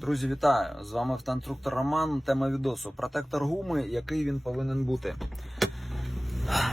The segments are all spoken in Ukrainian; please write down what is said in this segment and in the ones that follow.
Друзі, вітаю! З вами автоінструктор Роман. Тема відосу. Протектор гуми, який він повинен бути.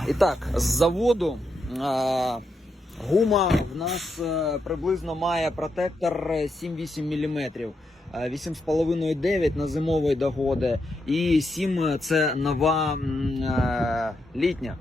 І так, з заводу а, гума в нас е, приблизно має протектор 7-8 мм. 8,5-9 на зимової догоди. І 7 це нова м, е, літня.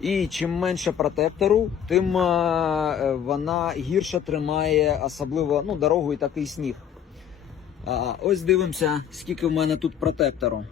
І чим менше протектору, тим е, вона гірше тримає особливо ну, дорогу і такий сніг. А, ось дивимося, скільки в мене тут протектору.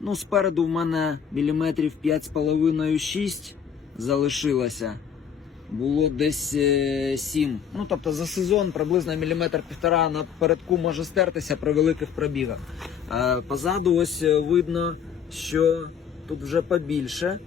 Ну, спереду в мене міліметрів 5,5-6 залишилося. Було десь е, 7. Ну, тобто за сезон приблизно міліметр півтора напередку може стертися при великих пробігах. Е, позаду ось е, видно, що тут вже побільше.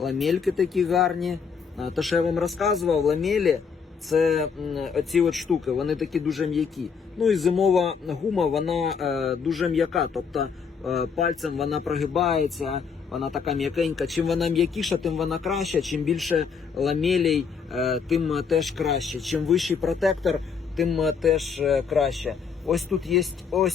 Ламельки такі гарні. Е, Те, що я вам розказував, ламелі це оці от штуки, вони такі дуже м'які. Ну і зимова гума, вона е, дуже м'яка, тобто е, пальцем вона прогибається, вона така м'якенька. Чим вона м'якіша, тим вона краща. Чим більше ламелей, е, тим теж краще. Чим вищий протектор, тим теж е, краще. Ось тут є ось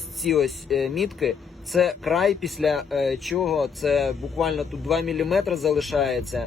ці ось е, мітки. Це край, після е, чого це буквально тут 2 мм залишається,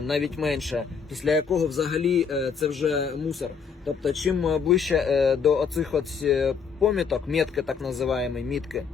навіть менше, після якого взагалі е, це вже мусор. Тобто, чим е, ближче е, до оцих е, поміток, метки так називаємо, мітки.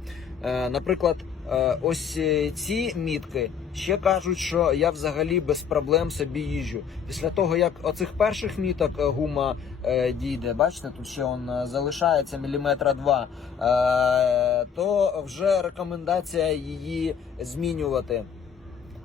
Е, Наприклад, е, ось е, ці мітки ще кажуть, що я взагалі без проблем собі їжджу. Після того, як оцих перших міток е, гума е, дійде, бачите, тут ще он е, залишається міліметра два, е, то вже рекомендація її змінювати.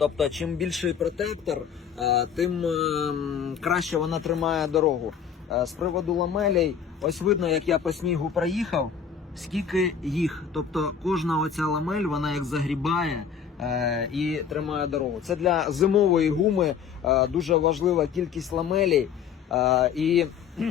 Тобто, чим більший протектор, е, тим ем, краще вона тримає дорогу. Е, З приводу ламелей, ось видно, як я по снігу проїхав, скільки їх. Тобто кожна оця ламель, вона як загрібає е, і тримає дорогу. Це для зимової гуми е, дуже важлива кількість ламелей е, і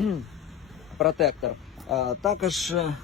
протектор. Е, Також е,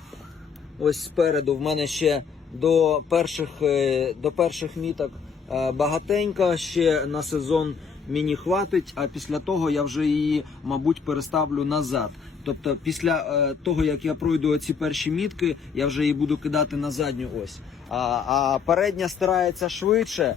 ось спереду в мене ще до перших, е, до перших міток е, багатенько ще на сезон мені хватить, а після того я вже її, мабуть, переставлю назад. Тобто, після е, того, як я пройду ці перші мітки, я вже її буду кидати на задню ось. А, а передня старається швидше.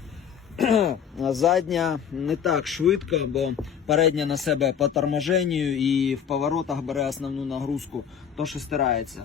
а Задня не так швидко, бо передня на себе по торможенню і в поворотах бере основну нагрузку, тож і стирається.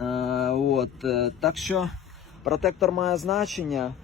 Е, от, е, так що протектор має значення.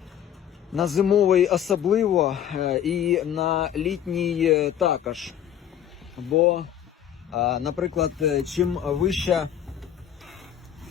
На зимовий особливо е, і на літній е, також. Бо, е, наприклад, чим вища,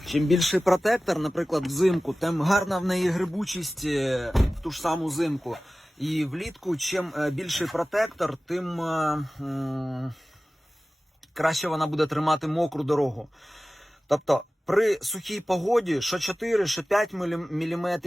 чим більший протектор, наприклад, взимку, тим гарна в неї грибучість в ту ж саму зимку. І влітку, чим більший протектор, тим краще вона буде тримати мокру дорогу. Тобто при сухій погоді, що 4, що 5 мм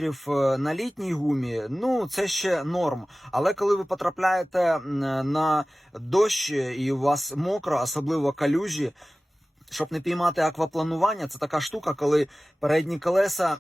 на літній гумі, ну це ще норм. Але коли ви потрапляєте на дощ і у вас мокро, особливо калюжі, щоб не піймати аквапланування, це така штука, коли передні колеса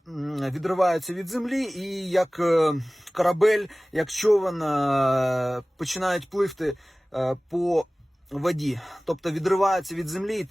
відриваються від землі, і як е, корабель, як човен е, починають пливти е, по воді, тобто відриваються від землі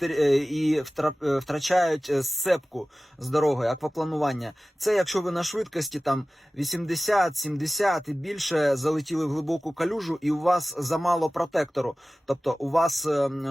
і е, е, втрачають е, сцепку з дорогою, аквапланування. Це якщо ви на швидкості там 80, 70 і більше залетіли в глибоку калюжу, і у вас замало протектору. Тобто у вас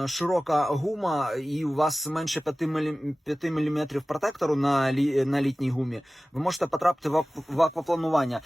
широка гума, і у вас менше 5 мм, 5 мм протектору на, лі, на літній гумі. Ви можете потрапити в аквапланування.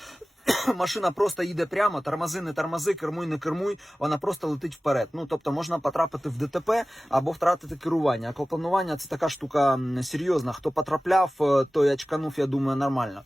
Машина просто їде прямо, тормози, не тормози, кермуй, не кермуй, вона просто летить вперед. Ну тобто можна потрапити в ДТП або втратити керування. А Аквапланування це така штука серйозна. Хто потрапляв, е, той очканув, я думаю, нормально.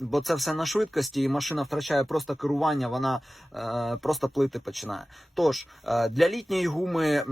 Бо це все на швидкості, і машина втрачає просто керування, вона е, просто плити починає. Тож е, для літньої гуми.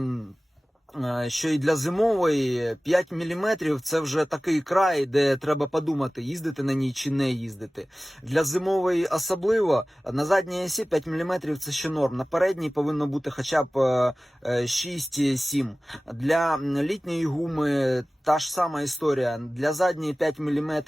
Е, Що і для зимової 5 мм це вже такий край, де треба подумати, їздити на ній чи не їздити. Для зимової особливо на задній осі 5 мм це ще норм. На передній повинно бути хоча б е, е, 6-7. Для літньої гуми та ж сама історія. Для задньої 5 мм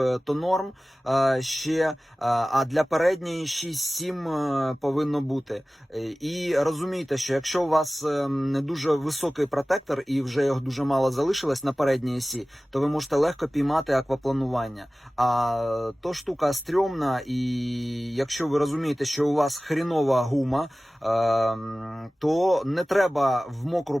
то норм е, ще, е, а для передньої 6-7 е, повинно бути. Е, І розумійте, що якщо у вас е, не дуже високий протектор, протектор і вже його дуже мало залишилось на передній осі, то ви можете легко піймати аквапланування. А то штука стрьомна, і якщо ви розумієте, що у вас хрінова гума, ем, то не треба в мокру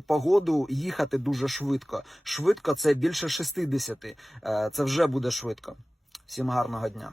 погоду їхати дуже швидко. Швидко це більше 60. Е, Це вже буде швидко. Всім гарного дня.